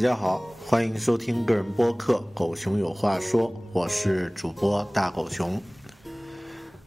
大家好，欢迎收听个人播客《狗熊有话说》，我是主播大狗熊。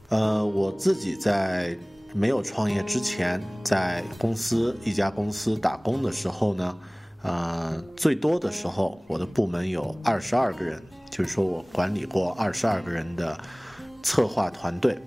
呃，我自己在没有创业之前，在公司一家公司打工的时候呢，呃，最多的时候，我的部门有二十二个人，就是说我管理过二十二个人的策划团队。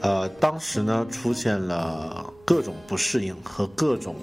呃，当时呢，出现了各种不适应和各种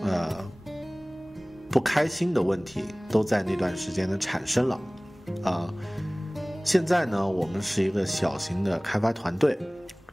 呃。不开心的问题都在那段时间呢产生了，啊，现在呢我们是一个小型的开发团队，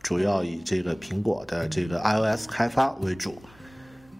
主要以这个苹果的这个 iOS 开发为主，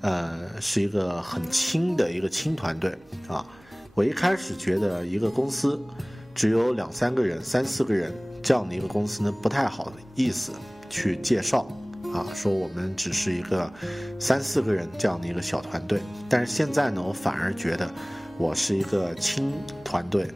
呃，是一个很轻的一个轻团队啊。我一开始觉得一个公司只有两三个人、三四个人这样的一个公司呢不太好的意思去介绍。啊，说我们只是一个三四个人这样的一个小团队，但是现在呢，我反而觉得我是一个轻团队，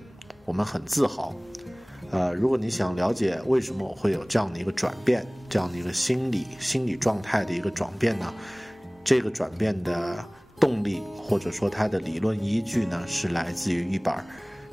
我们很自豪。呃，如果你想了解为什么我会有这样的一个转变，这样的一个心理心理状态的一个转变呢？这个转变的动力或者说它的理论依据呢，是来自于一本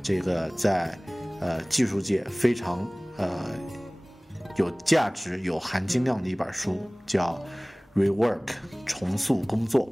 这个在呃技术界非常呃。有价值、有含金量的一本书，叫《Rework》重塑工作。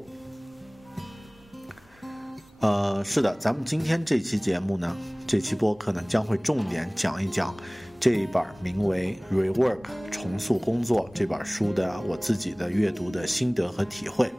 呃，是的，咱们今天这期节目呢，这期播客呢，将会重点讲一讲这一本名为《Rework》重塑工作这本书的我自己的阅读的心得和体会。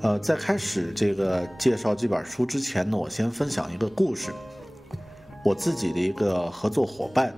呃，在开始这个介绍这本书之前呢，我先分享一个故事。我自己的一个合作伙伴。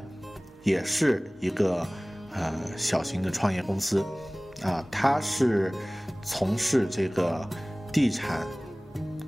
也是一个呃小型的创业公司，啊，他是从事这个地产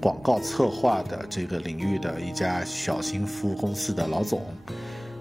广告策划的这个领域的一家小型服务公司的老总，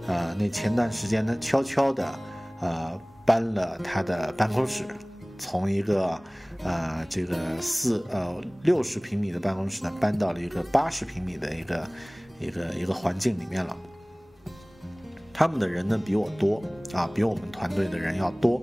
呃，那前段时间呢，悄悄的呃搬了他的办公室，从一个呃这个四呃六十平米的办公室呢，搬到了一个八十平米的一个一个一个环境里面了。他们的人呢比我多啊，比我们团队的人要多，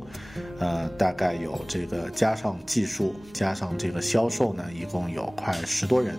呃，大概有这个加上技术加上这个销售呢，一共有快十多人，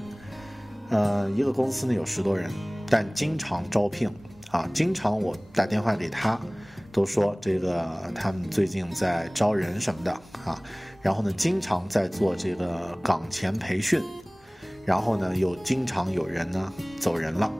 呃，一个公司呢有十多人，但经常招聘啊，经常我打电话给他，都说这个他们最近在招人什么的啊，然后呢，经常在做这个岗前培训，然后呢，又经常有人呢走人了。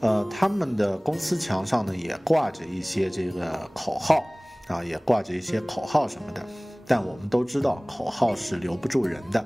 呃，他们的公司墙上呢也挂着一些这个口号，啊，也挂着一些口号什么的。但我们都知道，口号是留不住人的。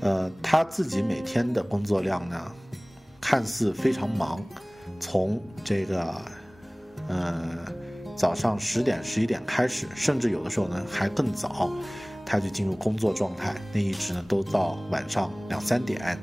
呃，他自己每天的工作量呢，看似非常忙，从这个，呃，早上十点十一点开始，甚至有的时候呢还更早，他就进入工作状态，那一直呢都到晚上两三点。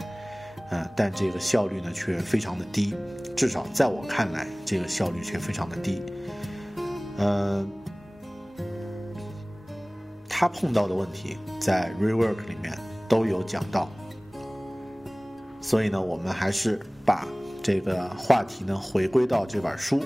嗯，但这个效率呢却非常的低，至少在我看来，这个效率却非常的低。嗯，他碰到的问题在 Rework 里面都有讲到，所以呢，我们还是把这个话题呢回归到这本书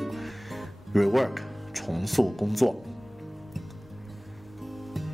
Rework 重塑工作。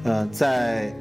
呃，在。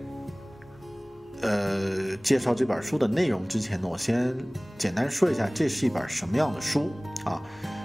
呃，介绍这本书的内容之前呢，我先简单说一下，这是一本什么样的书啊？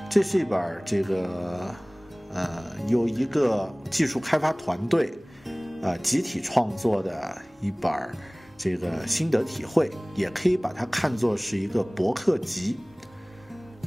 这是一本这个呃，由一个技术开发团队呃集体创作的一本这个心得体会，也可以把它看作是一个博客集。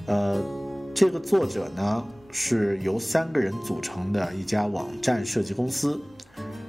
呃，这个作者呢是由三个人组成的一家网站设计公司。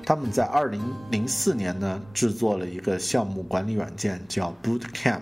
他们在二零零四年呢制作了一个项目管理软件，叫 Bootcamp，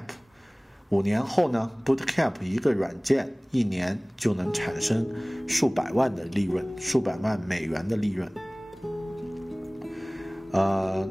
五年后呢，Bootcamp 一个软件一年就能产生数百万的利润，数百万美元的利润。呃，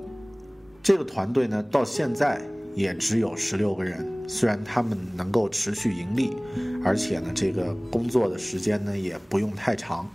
这个团队呢，到现在也只有十六个人。虽然他们能够持续盈利，而且呢，这个工作的时间呢也不用太长，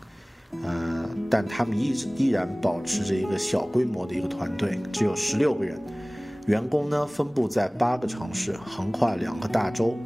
呃，但他们依依然保持着一个小规模的一个团队，只有十六个人。员工呢分布在八个城市，横跨两个大洲。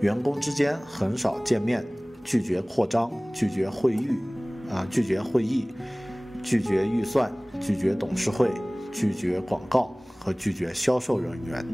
员工之间很少见面，拒绝扩张，拒绝会议，啊，拒绝会议，拒绝预算，拒绝董事会，拒绝广告和拒绝销售人员。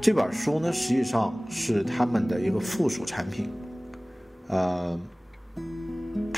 这本书呢，实际上是他们的一个附属产品。呃，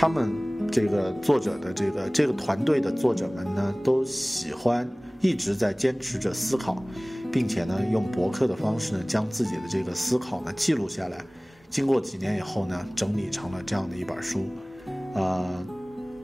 他们这个作者的这个这个团队的作者们呢，都喜欢。一直在坚持着思考，并且呢，用博客的方式呢，将自己的这个思考呢记录下来。经过几年以后呢，整理成了这样的一本书。呃，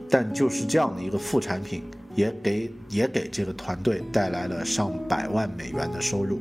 但就是这样的一个副产品，也给也给这个团队带来了上百万美元的收入。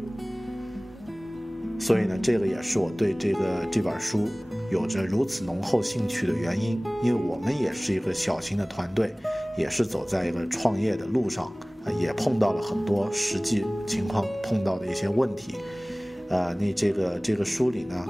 所以呢，这个也是我对这个这本书有着如此浓厚兴趣的原因。因为我们也是一个小型的团队，也是走在一个创业的路上。也碰到了很多实际情况碰到的一些问题，呃，那这个这个书里呢，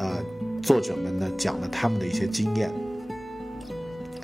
呃，作者们呢讲了他们的一些经验，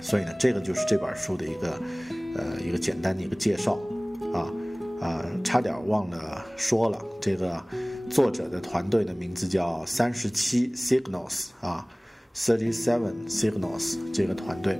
所以呢，这个就是这本书的一个呃一个简单的一个介绍，啊啊，差点忘了说了，这个作者的团队的名字叫三十七 Signals 啊，Thirty Seven Signals 这个团队，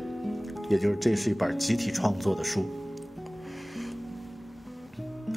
也就是这是一本集体创作的书。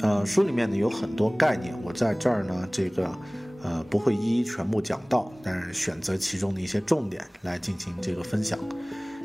呃，书里面呢有很多概念，我在这儿呢，这个呃不会一一全部讲到，但是选择其中的一些重点来进行这个分享。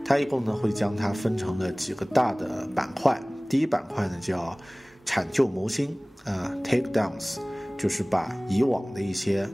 它一共呢会将它分成了几个大的板块。第一板块呢叫铲旧谋新，呃，take downs，就是把以往的一些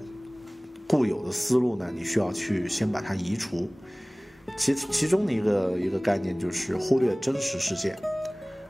固有的思路呢，你需要去先把它移除。其其中的一个一个概念就是忽略真实世界。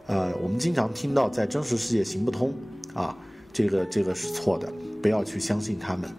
呃，我们经常听到在真实世界行不通啊，这个这个是错的，不要去相信他们。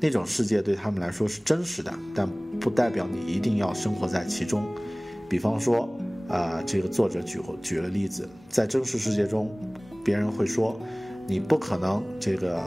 那种世界对他们来说是真实的，但不代表你一定要生活在其中。比方说，啊，这个作者举举了例子，在真实世界中，别人会说，你不可能这个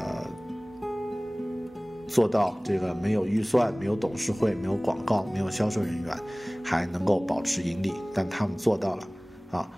做到这个没有预算、没有董事会、没有广告、没有销售人员，还能够保持盈利，但他们做到了，啊。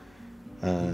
呃，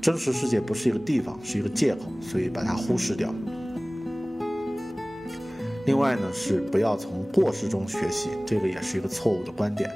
真实世界不是一个地方，是一个借口，所以把它忽视掉。另外呢，是不要从过失中学习，这个也是一个错误的观点。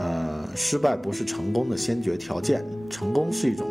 呃，失败不是成功的先决条件，成功是一种，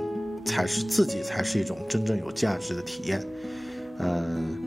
才是自己才是一种真正有价值的体验。嗯，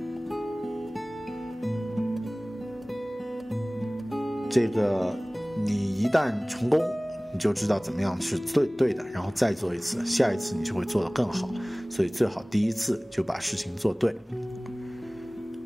这个你一旦成功。你就知道怎么样是对对的，然后再做一次，下一次你就会做得更好。所以最好第一次就把事情做对。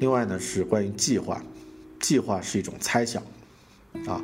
另外呢是关于计划，计划是一种猜想，啊，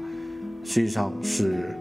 实际上是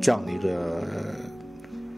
这样的一个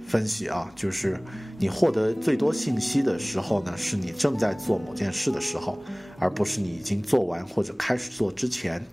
分析啊，就是你获得最多信息的时候呢，是你正在做某件事的时候，而不是你已经做完或者开始做之前，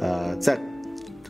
呃，在。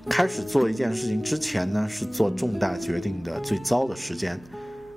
开始做一件事情之前呢，是做重大决定的最糟的时间，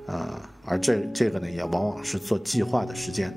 呃，而这这个呢，也往往是做计划的时间，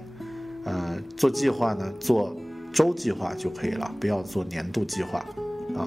呃，做计划呢，做周计划就可以了，不要做年度计划，啊，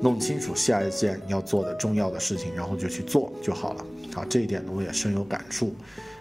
弄清楚下一件要做的重要的事情，然后就去做就好了，啊，这一点呢，我也深有感触，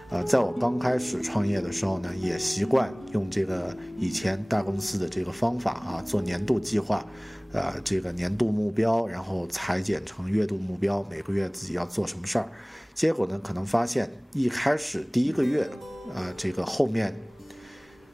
呃，在我刚开始创业的时候呢，也习惯用这个以前大公司的这个方法啊，做年度计划。呃，这个年度目标，然后裁剪成月度目标，每个月自己要做什么事儿，结果呢，可能发现一开始第一个月，呃，这个后面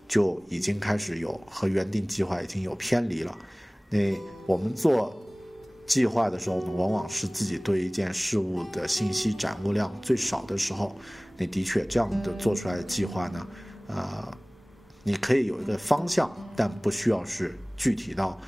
就已经开始有和原定计划已经有偏离了。那我们做计划的时候呢，往往是自己对一件事物的信息掌握量最少的时候，那的确这样的做出来的计划呢，呃，你可以有一个方向，但不需要是具体到。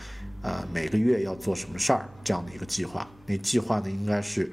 呃，每个月要做什么事儿这样的一个计划，那计划呢应该是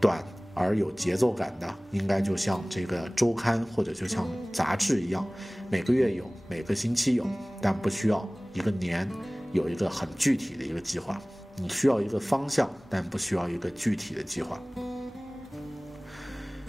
短、而有节奏感的，应该就像这个周刊或者就像杂志一样，每个月有，每个星期有，但不需要一个年有一个很具体的一个计划。你需要一个方向，但不需要一个具体的计划。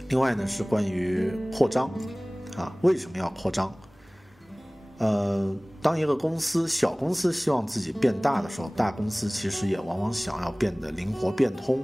另外呢，是关于扩张，啊，为什么要扩张？呃，当一个公司小公司希望自己变大的时候，大公司其实也往往想要变得灵活变通。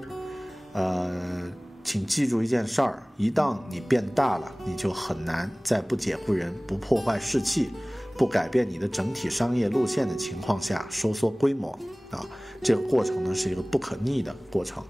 呃，请记住一件事儿：一旦你变大了，你就很难在不解雇人、不破坏士气、不改变你的整体商业路线的情况下收缩规模。啊，这个过程呢是一个不可逆的过程。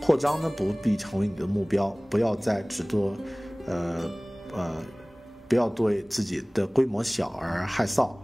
扩张呢不必成为你的目标，不要再只做，呃呃。不要对自己的规模小而害臊。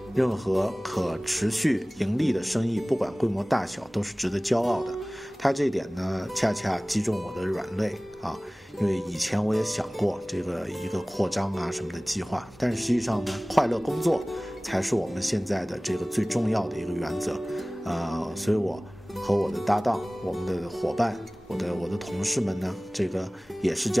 任何可持续盈利的生意，不管规模大小，都是值得骄傲的。他这点呢，恰恰击中我的软肋啊！因为以前我也想过这个一个扩张啊什么的计划，但是实际上呢，快乐工作才是我们现在的这个最重要的一个原则。呃，所以我和我的搭档、我们的伙伴、我的我的同事们呢，这个也是这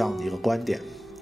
样的一个观点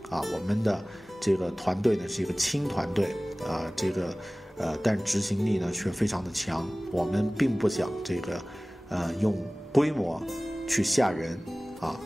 啊，我们的。这个团队呢是一个轻团队啊，这个呃，但执行力呢却非常的强。我们并不想这个呃用规模去吓人啊，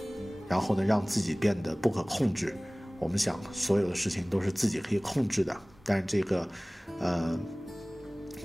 然后呢让自己变得不可控制。我们想所有的事情都是自己可以控制的，但是这个呃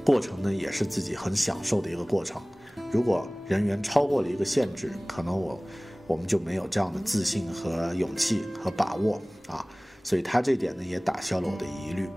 过程呢也是自己很享受的一个过程。如果人员超过了一个限制，可能我我们就没有这样的自信和勇气和把握啊。所以他这点呢也打消了我的疑虑。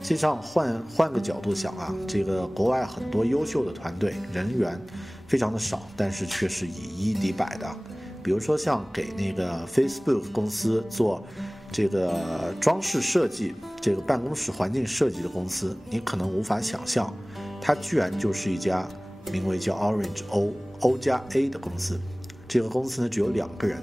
实际上换换个角度想啊，这个国外很多优秀的团队人员非常的少，但是却是以一敌百的。比如说像给那个 Facebook 公司做这个装饰设计、这个办公室环境设计的公司，你可能无法想象，它居然就是一家名为叫 Orange O O 加 A 的公司。这个公司呢只有两个人。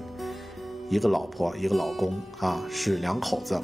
一个老婆，一个老公啊，是两口子。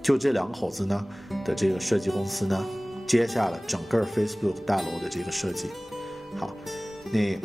就这两口子呢的这个设计公司呢，接下了整个 Facebook 大楼的这个设计。好，那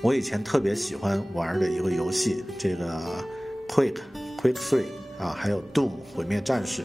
我以前特别喜欢玩的一个游戏，这个 Quick Quick Three 啊，还有 Doom 毁灭战士。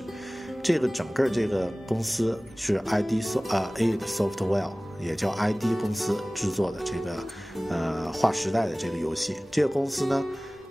这个整个这个公司是 ID So 啊 A 的 Software，也叫 ID 公司制作的这个呃划时代的这个游戏。这个公司呢。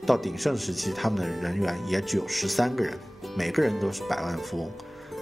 到鼎盛时期，他们的人员也只有十三个人，每个人都是百万富翁，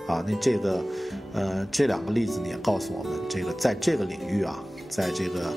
啊，那这个，呃，这两个例子呢也告诉我们，这个在这个领域啊，在这个，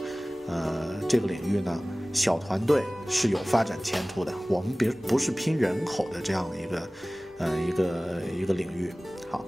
呃，这个领域呢，小团队是有发展前途的。我们别不是拼人口的这样的一个，呃，一个一个领域。好，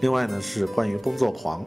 另外呢是关于工作狂，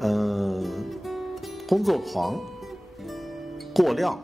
嗯，工作狂。过量，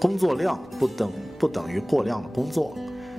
工作量不等不等于过量的工作，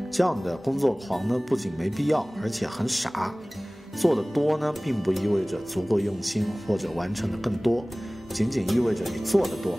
这样的工作狂呢，不仅没必要，而且很傻。做的多呢，并不意味着足够用心或者完成的更多，仅仅意味着你做的多。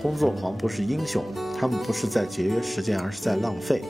工作狂不是英雄，他们不是在节约时间，而是在浪费。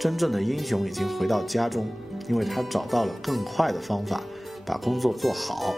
真正的英雄已经回到家中，因为他找到了更快的方法，把工作做好。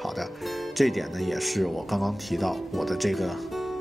好的，这点呢，也是我刚刚提到我的这个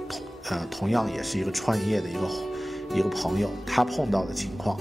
同。呃，同样也是一个创业的一个一个朋友，他碰到的情况，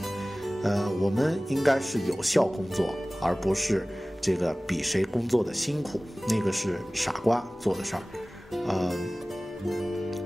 呃，我们应该是有效工作，而不是这个比谁工作的辛苦，那个是傻瓜做的事儿。呃，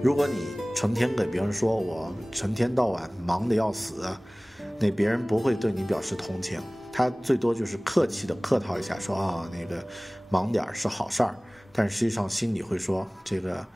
如果你成天给别人说我成天到晚忙得要死，那别人不会对你表示同情，他最多就是客气的客套一下，说啊那个忙点儿是好事儿，但实际上心里会说这个。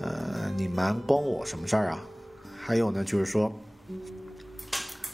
呃，你瞒关我什么事儿啊？还有呢，就是说，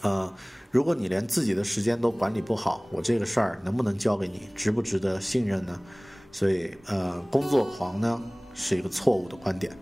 呃，如果你连自己的时间都管理不好，我这个事儿能不能交给你，值不值得信任呢？所以，呃，工作狂呢是一个错误的观点。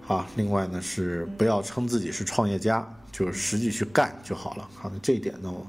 好，另外呢是不要称自己是创业家，就是实际去干就好了。好的，这一点呢，我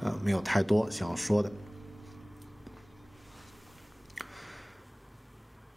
呃没有太多想要说的。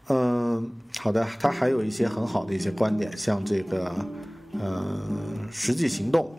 嗯，好的，他还有一些很好的一些观点，像这个，呃，实际行动，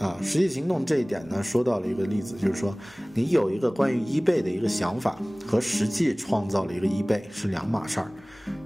啊，实际行动这一点呢，说到了一个例子，就是说，你有一个关于 eBay 的一个想法，和实际创造了一个 eBay 是两码事儿。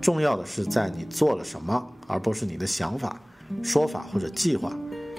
重要的是在你做了什么，而不是你的想法、说法或者计划。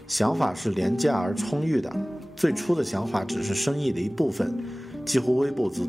想法是廉价而充裕的，最初的想法只是生意的一部分，几乎微不足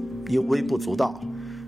微不足道。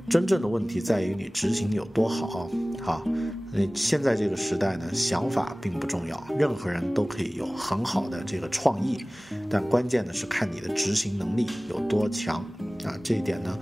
真正的问题在于你执行有多好。好，那现在这个时代呢，想法并不重要，任何人都可以有很好的这个创意，但关键的是看你的执行能力有多强啊！这一点呢，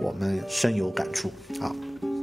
我们深有感触啊。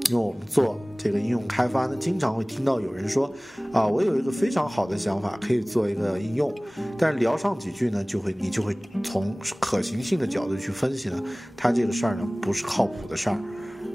因为我们做这个应用开发呢，经常会听到有人说，啊，我有一个非常好的想法，可以做一个应用，但是聊上几句呢，就会你就会从可行性的角度去分析呢，他这个事儿呢不是靠谱的事儿，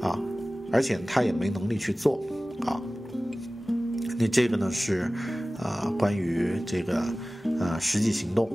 啊，而且他也没能力去做，啊，这个呢是，呃，关于这个，呃，实际行动，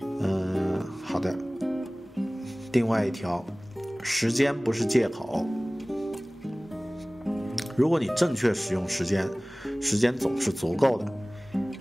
嗯，好的，另外一条，时间不是借口。如果你正确使用时间，时间总是足够的，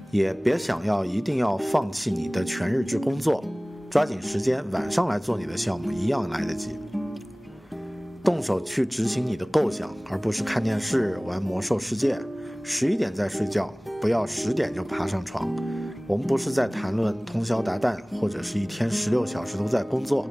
也别想要一定要放弃你的全日制工作，抓紧时间晚上来做你的项目一样来得及。动手去执行你的构想，而不是看电视玩魔兽世界。十一点再睡觉，不要十点就爬上床。我们不是在谈论通宵达旦或者是一天十六小时都在工作，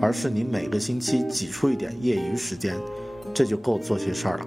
而是你每个星期挤出一点业余时间，这就够做些事儿了。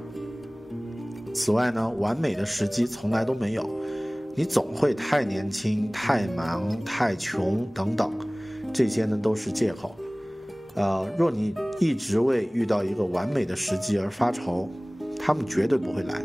此外呢，完美的时机从来都没有，你总会太年轻、太忙、太穷等等，这些呢都是借口。呃，若你一直为遇到一个完美的时机而发愁，他们绝对不会来，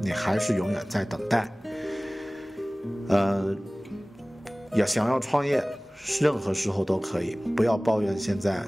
你还是永远在等待。呃，要想要创业，任何时候都可以，不要抱怨现在，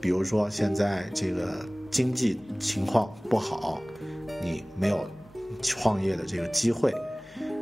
比如说现在这个经济情况不好，你没有。创业的这个机会，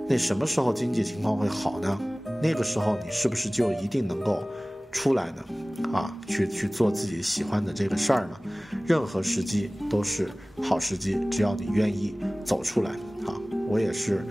那什么时候经济情况会好呢？那个时候你是不是就一定能够出来呢？啊，去去做自己喜欢的这个事儿呢？任何时机都是好时机，只要你愿意走出来啊！我也是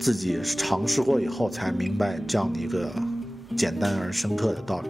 自己尝试过以后才明白这样的一个简单而深刻的道理。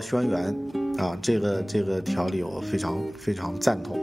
轩辕啊，这个这个条理我非常非常赞同。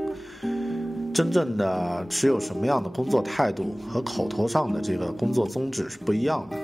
真正的持有什么样的工作态度和口头上的这个工作宗旨是不一样的。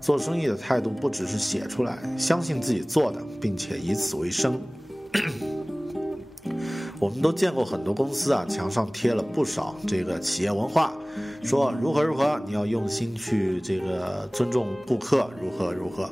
做生意的态度不只是写出来，相信自己做的，并且以此为生。我们都见过很多公司啊，墙上贴了不少这个企业文化，说如何如何，你要用心去这个尊重顾客，如何如何。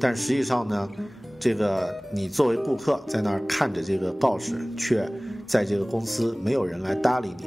但实际上呢？这个你作为顾客在那儿看着这个告示，却在这个公司没有人来搭理你，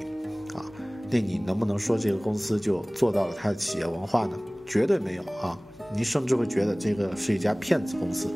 啊，那你能不能说这个公司就做到了它的企业文化呢？绝对没有啊！你甚至会觉得这个是一家骗子公司。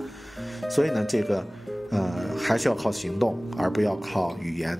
所以呢，这个，呃，还是要靠行动，而不要靠语言。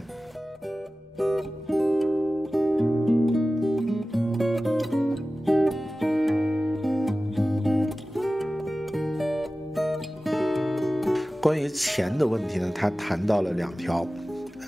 关于钱的问题呢，他谈到了两条，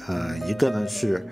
呃，一个呢是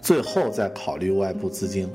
最后再考虑外部资金，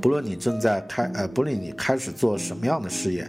不论你正在开，呃，不论你开始做什么样的事业，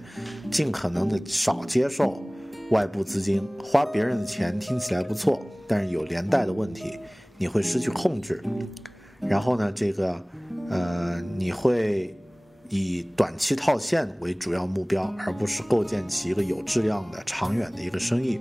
尽可能的少接受外部资金，花别人的钱听起来不错，但是有连带的问题，你会失去控制，然后呢，这个，呃，你会以短期套现为主要目标，而不是构建起一个有质量的长远的一个生意。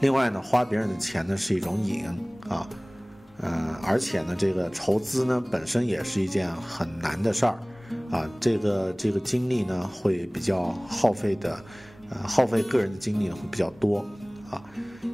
另外呢，花别人的钱呢是一种瘾啊，嗯，而且呢，这个筹资呢本身也是一件很难的事儿，啊，这个这个精力呢会比较耗费的，呃，耗费个人的精力会比较多啊，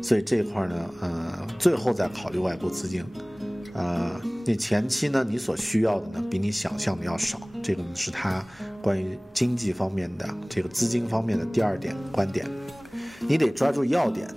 所以这块呢，呃，最后再考虑外部资金，呃，你前期呢你所需要的呢比你想象的要少，这个呢是他关于经济方面的这个资金方面的第二点观点，你得抓住要点。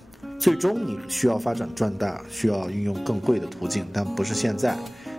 最终你需要发展壮大，需要运用更贵的途径，但不是现在。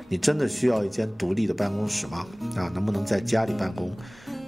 你真的需要一间独立的办公室吗？啊，能不能在家里办公？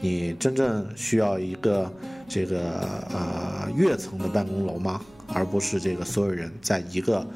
你真正需要一个这个呃跃层的办公楼吗？而不是这个所有人在一个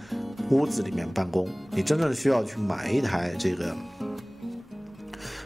屋子里面办公。你真正需要去买一台这个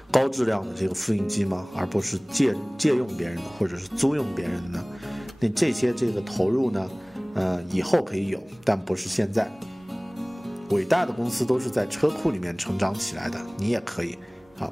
高质量的这个复印机吗？而不是借借用别人的或者是租用别人的呢？那这些这个投入呢，呃，以后可以有，但不是现在。伟大的公司都是在车库里面成长起来的，你也可以，啊，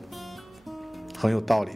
很有道理。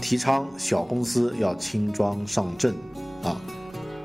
提倡小公司要轻装上阵，啊。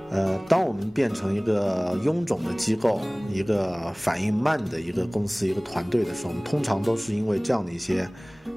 呃，当我们变成一个臃肿的机构、一个反应慢的一个公司、一个团队的时候，我们通常都是因为这样的一些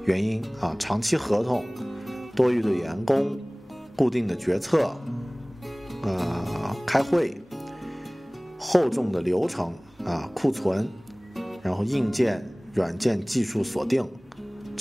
原因啊：长期合同、多余的员工、固定的决策、呃，开会、厚重的流程啊、库存，然后硬件、软件技术锁定、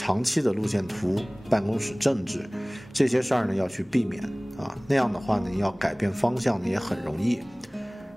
长期的路线图、办公室政治，这些事儿呢要去避免。啊，那样的话呢，要改变方向呢也很容易。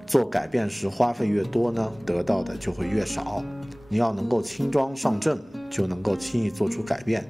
做改变时花费越多呢，得到的就会越少。你要能够轻装上阵，就能够轻易做出改变。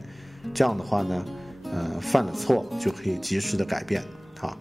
这样的话呢，呃，犯了错就可以及时的改变。啊，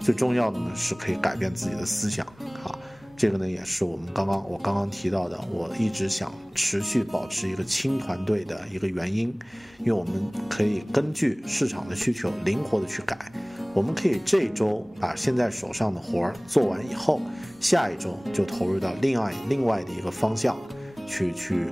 最重要的呢是可以改变自己的思想。啊，这个呢也是我们刚刚我刚刚提到的，我一直想持续保持一个轻团队的一个原因，因为我们可以根据市场的需求灵活的去改。我们可以这周把现在手上的活儿做完以后，下一周就投入到另外另外的一个方向，去去，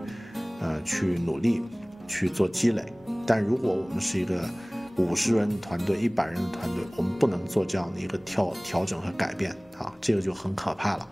呃，去努力去做积累。但如果我们是一个五十人团队、一百人的团队，我们不能做这样的一个调调整和改变啊，这个就很可怕了。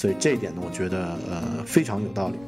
所以这一点呢，我觉得呃非常有道理。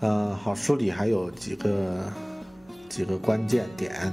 呃，好，书里还有几个几个关键点。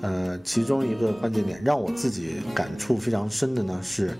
呃，其中一个关键点让我自己感触非常深的呢是，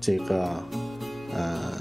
这个，呃，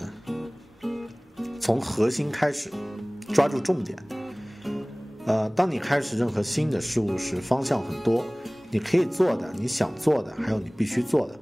从核心开始，抓住重点。呃，当你开始任何新的事物时，方向很多，你可以做的，你想做的，还有你必须做的。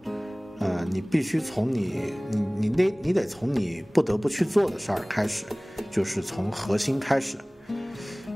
呃，你必须从你，你你得你得从你不得不去做的事儿开始，就是从核心开始。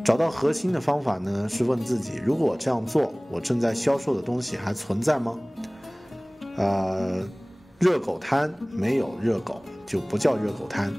找到核心的方法呢，是问自己：如果我这样做，我正在销售的东西还存在吗？呃，热狗摊没有热狗就不叫热狗摊。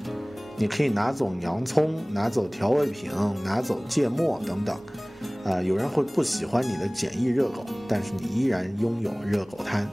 你可以拿走洋葱，拿走调味品，拿走芥末等等。啊，有人会不喜欢你的简易热狗，但是你依然拥有热狗摊。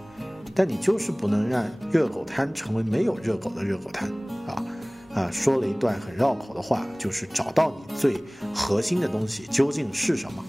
但你就是不能让热狗摊成为没有热狗的热狗摊啊。啊，说了一段很绕口的话，就是找到你最核心的东西究竟是什么。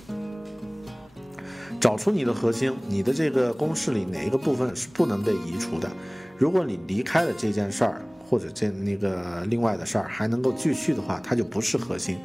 找出你的核心，你的这个公式里哪一个部分是不能被移除的？如果你离开了这件事儿，或者这那个另外的事儿还能够继续的话，它就不是核心。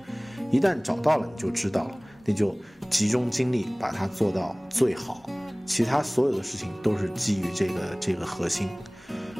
一旦找到了，你就知道了，你就集中精力把它做到最好，其他所有的事情都是基于这个这个核心。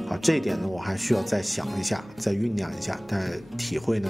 好，这一点呢，我还需要再想一下，再酝酿一下。但体会呢，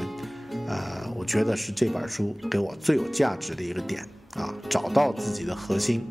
呃，我觉得是这本书给我最有价值的一个点啊，找到自己的核心，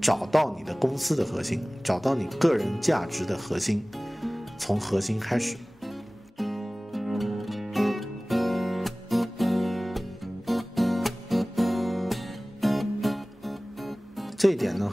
找到你的公司的核心，找到你个人价值的核心，从核心开始。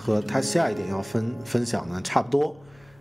和他下一点要分分享呢差不多。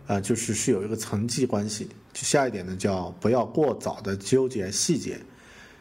呃，就是是有一个层级关系。就下一点呢，叫不要过早的纠结细节，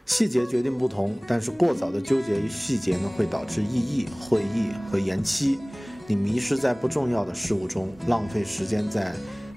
细节决定不同，但是过早的纠结于细节呢，会导致异议、会议和延期。你迷失在不重要的事物中，浪费时间在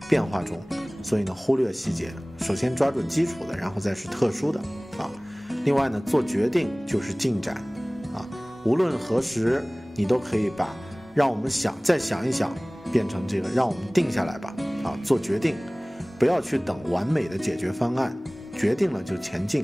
变化中。所以呢，忽略细节，首先抓住基础的，然后再是特殊的啊。另外呢，做决定就是进展啊。无论何时，你都可以把让我们想再想一想。变成这个，让我们定下来吧，啊，做决定，不要去等完美的解决方案，决定了就前进。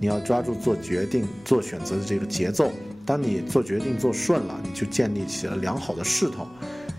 你要抓住做决定、做选择的这个节奏。当你做决定做顺了，你就建立起了良好的势头，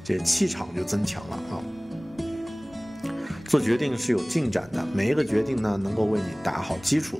这气场就增强了啊。做决定是有进展的，每一个决定呢，能够为你打好基础。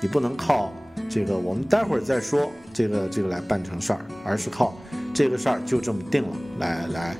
你不能靠这个我们待会儿再说这个这个来办成事儿，而是靠这个事儿就这么定了来来。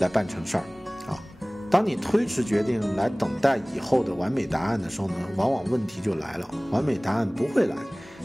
来办成事儿，啊，当你推迟决定来等待以后的完美答案的时候呢，往往问题就来了。完美答案不会来，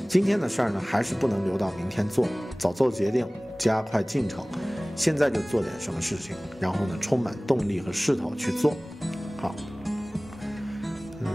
今天的事儿呢，还是不能留到明天做，早做决定，加快进程，现在就做点什么事情，然后呢，充满动力和势头去做，好，嗯，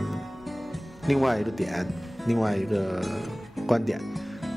另外一个点，另外一个观点，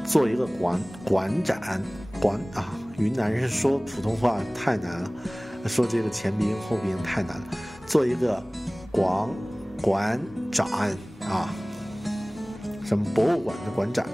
做一个馆馆展馆啊，云南人说普通话太难了，说这个前鼻音后鼻音太难了，做一个广馆展啊，什么博物馆的馆展。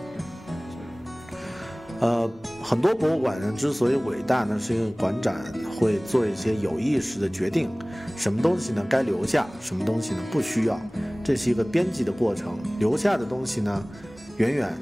呃，很多博物馆呢之所以伟大呢，是因为馆长会做一些有意识的决定，什么东西呢该留下，什么东西呢不需要，这是一个编辑的过程。留下的东西呢，远远，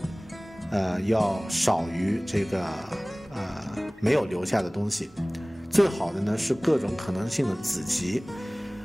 呃，要少于这个没有留下的东西。最好的呢是各种可能性的子集，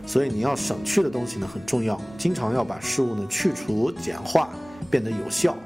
所以你要省去的东西呢很重要，经常要把事物呢去除、简化，变得有效。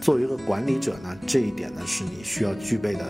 作为一个管理者呢，这一点呢是你需要具备的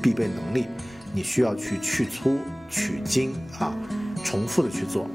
必备能力。你需要去去粗取精啊，重复的去做。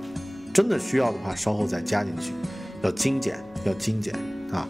真的需要的话，稍后再加进去。要精简，要精简啊。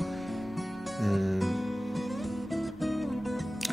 嗯，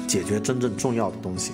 解决真正重要的东西。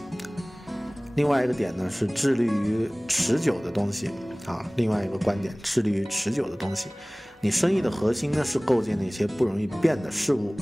另外一个点呢是致力于持久的东西啊。另外一个观点，致力于持久的东西。你生意的核心呢是构建那些不容易变的事物。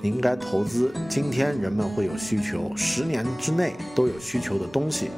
你应该投资今天人们会有需求，十年之内都有需求的东西，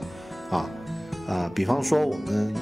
啊，啊，比方说我们，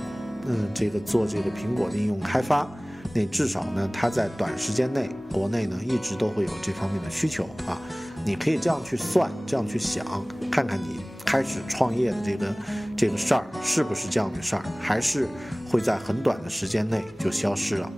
嗯，这个做这个苹果的应用开发，那至少呢，它在短时间内，国内呢一直都会有这方面的需求啊。你可以这样去算，这样去想，看看你开始创业的这个这个事儿是不是这样的事儿，还是会在很短的时间内就消失了，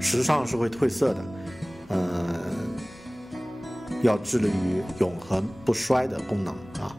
时尚是会褪色的。嗯，要致力于永恒不衰的功能啊。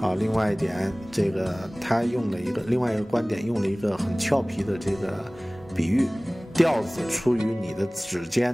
好，另外一点，这个他用了一个另外一个观点，用了一个很俏皮的这个比喻：调子出于你的指尖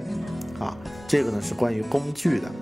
啊。这个呢是关于工具的。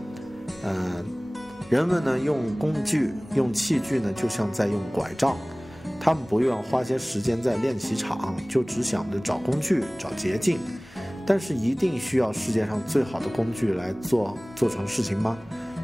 嗯，人们呢用工具、用器具呢，就像在用拐杖。他们不愿花些时间在练习场，就只想着找工具、找捷径。但是，一定需要世界上最好的工具来做做成事情吗？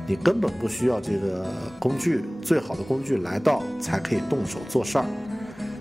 你根本不需要这个工具，最好的工具来到才可以动手做事儿。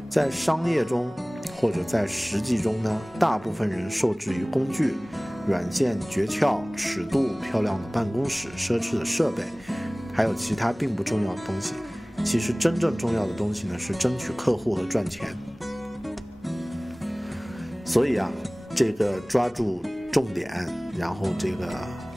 在商业中，或者在实际中呢，大部分人受制于工具、软件诀窍、尺度、漂亮的办公室、奢侈的设备，还有其他并不重要的东西。其实真正重要的东西呢，是争取客户和赚钱。所以啊，这个抓住重点，然后这个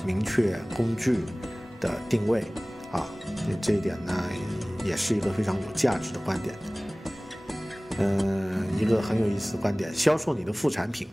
明确工具的定位啊，这一点呢，也是一个非常有价值的观点。嗯，一个很有意思的观点：销售你的副产品。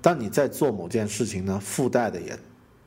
当你在做某件事情呢，附带的也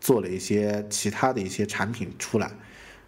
做了一些其他的一些产品出来。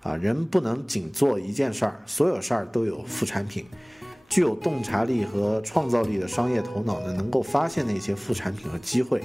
啊，人不能仅做一件事儿，所有事儿都有副产品。具有洞察力和创造力的商业头脑呢，能够发现那些副产品和机会。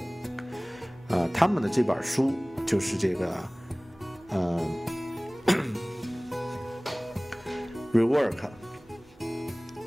呃，他们的这本书就是这个，呃，Rework，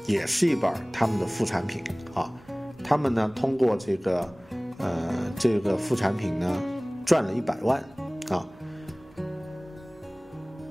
也是一本他们的副产品啊。他们呢，通过这个，呃，这个副产品呢，赚了一百万啊。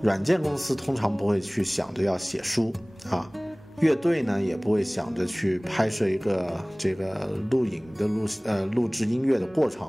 软件公司通常不会去想着要写书啊，乐队呢也不会想着去拍摄一个这个录影的录呃录制音乐的过程，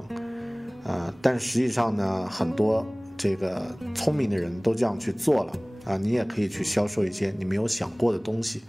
啊，但实际上呢，很多这个聪明的人都这样去做了啊。你也可以去销售一些你没有想过的东西，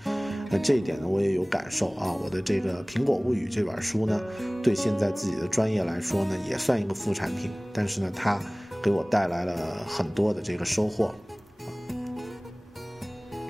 那这一点呢，我也有感受啊。我的这个《苹果物语》这本书呢，对现在自己的专业来说呢，也算一个副产品，但是呢，它给我带来了很多的这个收获。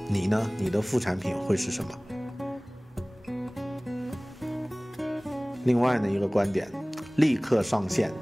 你呢？你的副产品会是什么？另外呢，一个观点，立刻上线，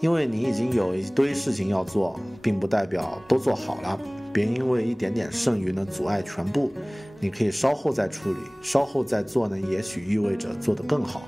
因为你已经有一堆事情要做，并不代表都做好了。别因为一点点剩余呢阻碍全部，你可以稍后再处理，稍后再做呢，也许意味着做得更好。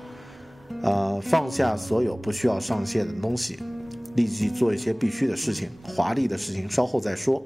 呃，放下所有不需要上线的东西，立即做一些必须的事情，华丽的事情稍后再说。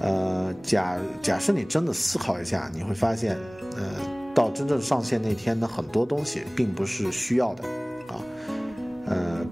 呃，假假设你真的思考一下，你会发现，呃，到真正上线那天呢，很多东西并不是需要的，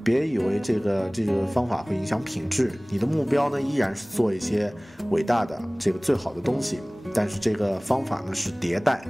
别以为这个这个方法会影响品质，你的目标呢依然是做一些伟大的这个最好的东西，但是这个方法呢是迭代，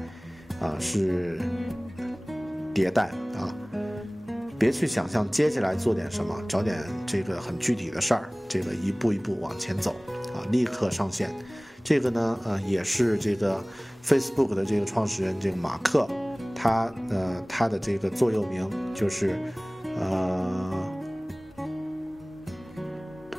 啊是迭代啊，别去想象接下来做点什么，找点这个很具体的事儿，这个一步一步往前走啊，立刻上线。这个呢，呃，也是这个 Facebook 的这个创始人这个马克，他呃他的这个座右铭就是，呃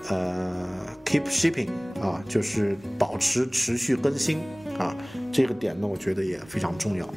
呃 keep shipping 啊，就是保持持续更新啊，这个点呢，我觉得也非常重要。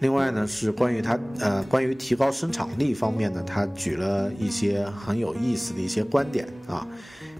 另外呢，是关于他呃关于提高生产力方面呢，他举了一些很有意思的一些观点啊。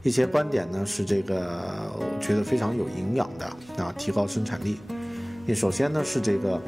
一些观点呢是这个，我觉得非常有营养的啊，提高生产力。你首先呢是这个，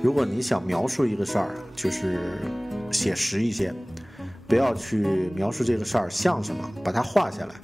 如果你想描述一个事儿，就是写实一些，不要去描述这个事儿像什么，把它画下来，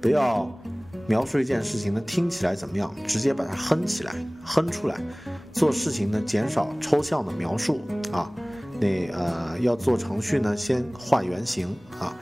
不要描述一件事情呢听起来怎么样，直接把它哼起来，哼出来。做事情呢减少抽象的描述啊，那呃要做程序呢先画原型啊。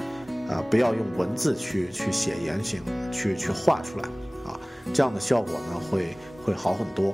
啊，不要用文字去去写原型，去去画出来，啊，这样的效果呢会会好很多。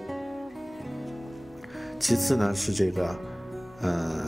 其次呢是这个，呃，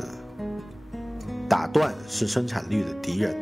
打断是生产率的敌人，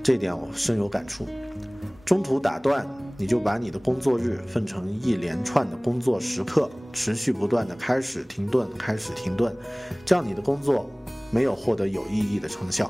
这点我深有感触。中途打断，你就把你的工作日分成一连串的工作时刻，持续不断的开始停顿，开始停顿，这样你的工作没有获得有意义的成效。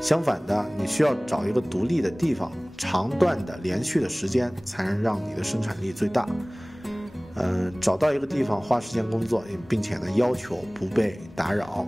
相反的，你需要找一个独立的地方，长段的连续的时间，才能让你的生产力最大。嗯，找到一个地方花时间工作，并且呢要求不被打扰。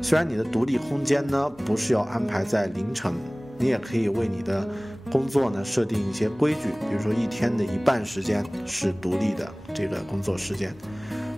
虽然你的独立空间呢不是要安排在凌晨，你也可以为你的工作呢设定一些规矩，比如说一天的一半时间是独立的这个工作时间。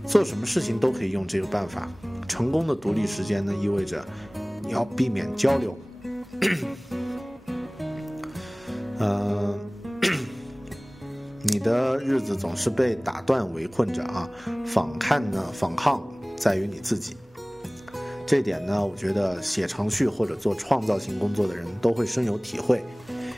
做什么事情都可以用这个办法。成功的独立时间呢意味着你要避免交流。嗯，你的日子总是被打断围困着啊！反抗呢？反抗在于你自己。这点呢，我觉得写程序或者做创造性工作的人都会深有体会。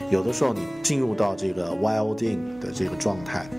有的时候，你进入到这个 wilding 的这个状态，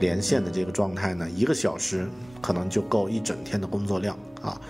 连线的这个状态呢，一个小时可能就够一整天的工作量啊！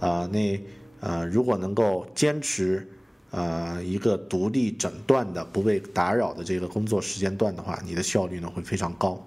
啊，那呃，如果能够坚持。呃，一个独立诊断的、不被打扰的这个工作时间段的话，你的效率呢会非常高。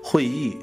会议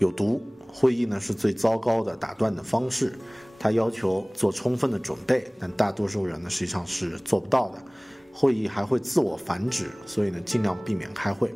有毒，会议呢是最糟糕的打断的方式，他要求做充分的准备，但大多数人呢实际上是做不到的。会议还会自我繁殖，所以呢尽量避免开会。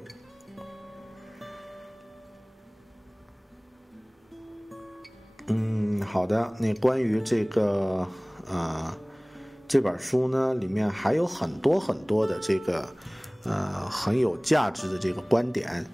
嗯，好的，那关于这个。啊，这本书呢，里面还有很多很多的这个，呃，很有价值的这个观点，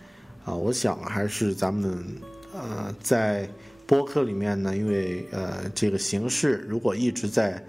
啊，我想还是咱们呃在播客里面呢，因为呃这个形式如果一直在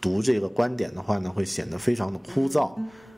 读这个观点的话呢，会显得非常的枯燥，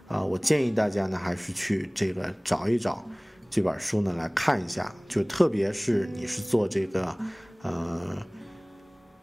啊，我建议大家呢还是去这个找一找这本书呢来看一下，就特别是你是做这个呃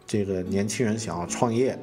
这个年轻人想要创业。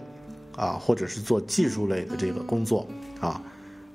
啊，或者是做技术类的这个工作啊，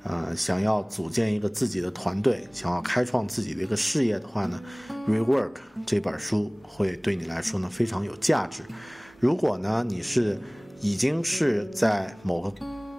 呃想要组建一个自己的团队，想要开创自己的一个事业的话呢，《Rework》这本书会对你来说呢非常有价值。如果呢你是已经是在某个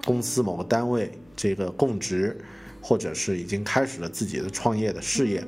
公司、某个单位这个供职，或者是已经开始了自己的创业的事业，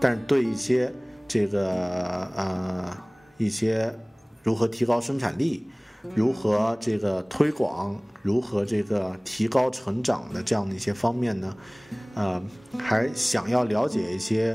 但是对一些这个呃一些如何提高生产力。如何这个推广，如何这个提高成长的这样的一些方面呢？呃，还想要了解一些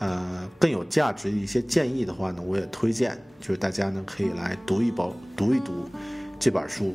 呃更有价值的一些建议的话呢，我也推荐，就是大家呢可以来读一包读一读这本书。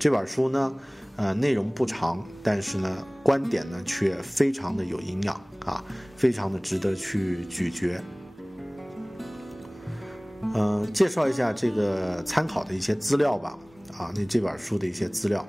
这本书呢，呃，内容不长，但是呢，观点呢却非常的有营养啊，非常的值得去咀嚼。嗯，介绍一下这个参考的一些资料吧。啊，那这本书的一些资料。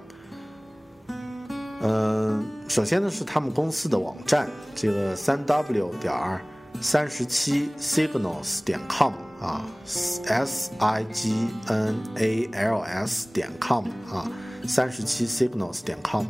嗯，首先呢是他们公司的网站，这个三 w 点儿三十七 signals 点 com 啊，s i g n a l s 点 com 啊，三十七 signals 点 com，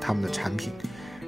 他们的产品。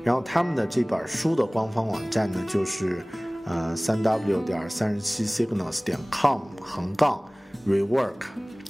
然后他们的这本书的官方网站呢，就是呃三 w 点儿三十七 signals 点 com 横杠 rework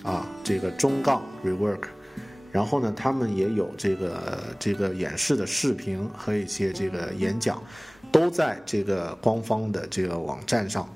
啊，这个中杠 rework。然后呢，他们也有这个这个演示的视频和一些这个演讲，都在这个官方的这个网站上。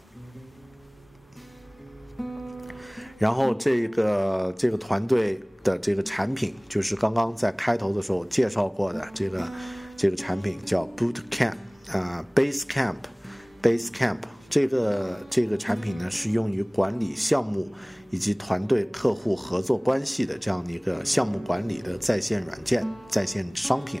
然后这个这个团队的这个产品，就是刚刚在开头的时候介绍过的这个这个产品叫 Boot Camp 啊，Base Camp，Base Camp 这个这个产品呢是用于管理项目以及团队客户合作关系的这样的一个项目管理的在线软件、在线商品，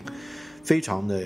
非常的。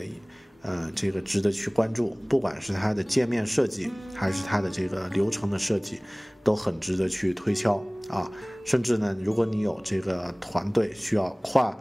呃，这个值得去关注，不管是它的界面设计，还是它的这个流程的设计，都很值得去推敲啊。甚至呢，如果你有这个团队需要跨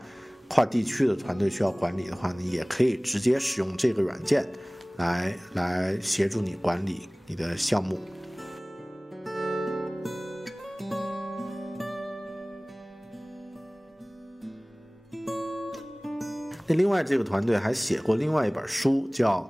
跨地区的团队需要管理的话，你也可以直接使用这个软件来来协助你管理你的项目。那另外这个团队还写过另外一本书，叫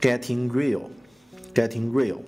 《Getting Real》，Getting Real。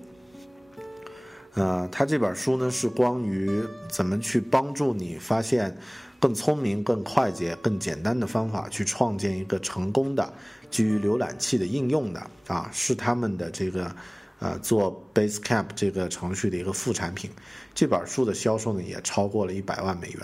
呃，他这本书呢是关于怎么去帮助你发现更聪明、更快捷、更简单的方法去创建一个成功的基于浏览器的应用的啊，是他们的这个呃做 Basecamp 这个程序的一个副产品。这本书的销售呢也超过了一百万美元。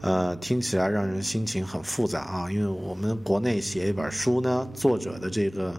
呃，听起来让人心情很复杂啊，因为我们国内写一本书呢，作者的这个，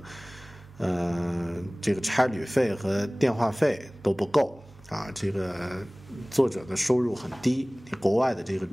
呃，这个差旅费和电话费都不够啊，这个作者的收入很低，国外的这个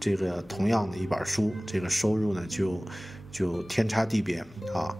这个同样的一本书，这个收入呢就就天差地别啊，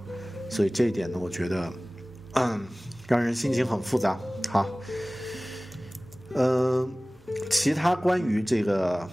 所以这一点呢，我觉得，嗯，让人心情很复杂。好，嗯，其他关于这个。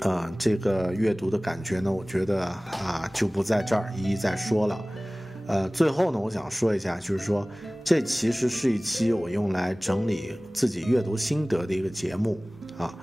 呃，这个阅读的感觉呢，我觉得啊，就不在这儿一一再说了。呃，最后呢，我想说一下，就是说，这其实是一期我用来整理自己阅读心得的一个节目啊。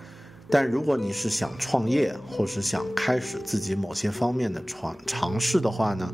但如果你是想创业，或是想开始自己某些方面的尝尝试的话呢，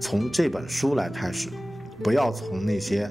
从这本书来开始，不要从那些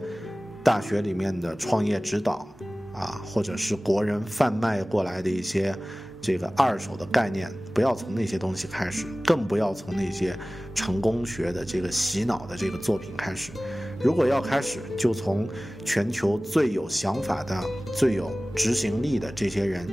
大学里面的创业指导啊，或者是国人贩卖过来的一些。这个二手的概念，不要从那些东西开始，更不要从那些成功学的这个洗脑的这个作品开始。如果要开始，就从全球最有想法的、最有执行力的这些人，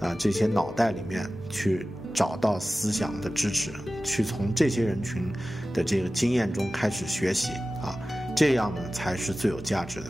啊，这些脑袋里面去找到思想的支持，去从这些人群的这个经验中开始学习啊，这样呢才是最有价值的。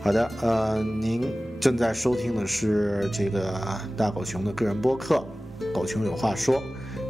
好的，呃，您正在收听的是这个大狗熊的个人播客《狗熊有话说》，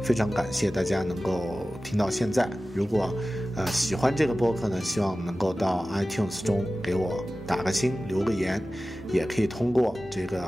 非常感谢大家能够听到现在。如果呃喜欢这个播客呢，希望能够到 iTunes 中给我打个星、留个言，也可以通过这个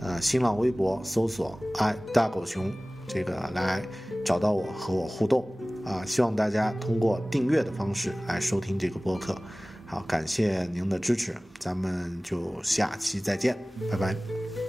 呃新浪微博搜索“ i 大狗熊”这个来找到我和我互动啊。希望大家通过订阅的方式来收听这个播客。好，感谢您的支持，咱们就下期再见，拜拜。